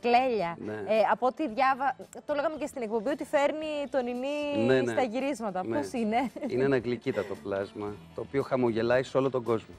κλέλια. Ναι. Ε, από ό,τι διάβα... Το λέγαμε και στην εκπομπή ότι φέρνει τον Ινή Ναι, ναι. στα γυρίσματα. Ναι. Πώς είναι; Είναι ένα γλυκύτατο πλάσμα, το οποίο χαμογελάει σε όλο τον κόσμο.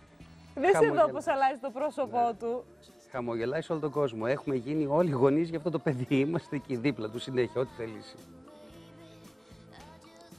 Δεν σε δω Χαμογελά. πώς αλλάζει το πρόσωπό Ναι. του. Χαμογελάει σε όλο τον κόσμο. Έχουμε γίνει όλοι γονείς για αυτό το παιδί. Είμαστε εκεί δίπλα του συνέχεια, ό,τι θελήσει.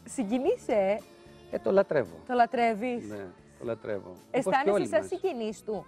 Συγκινείσαι, ε; Ε, το λατρεύω. το λατρεύεις; Ναι, το λατρεύω. Όπως και Αισθάνεσαι όλοι σαν μας. συγγενής του;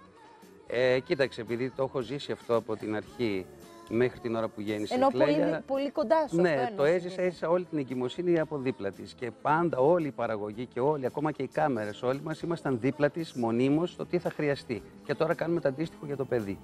Ε, κοίταξε, επειδή το έχω ζήσει αυτό από την αρχή μέχρι την ώρα που γέννησε Ενώ η Κλέλια, πολύ, πολύ κοντά σου Ναι, αυτό το εννοώ, έζησα, συγγενής. έζησα όλη την εγκυμοσύνη από δίπλα της. Και πάντα όλη η παραγωγή και όλοι, ακόμα και οι κάμερες, όλοι μας ήμασταν δίπλα της μονίμως στο τι θα χρειαστεί. Και τώρα κάνουμε το αντίστοιχο για το παιδί.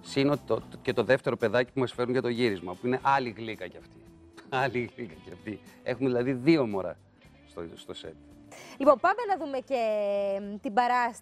Σύνο το, το- και το δεύτερο παιδάκι που μας φέρουν για το γύρισμα, που είναι άλλη γλύκα κι αυτή. Άλλη γλύκα κι αυτή. Έχουμε δηλαδή δύο μωρά στο, στο σετ. Λοιπόν, πάμε να δούμε και μ, την παράσταση.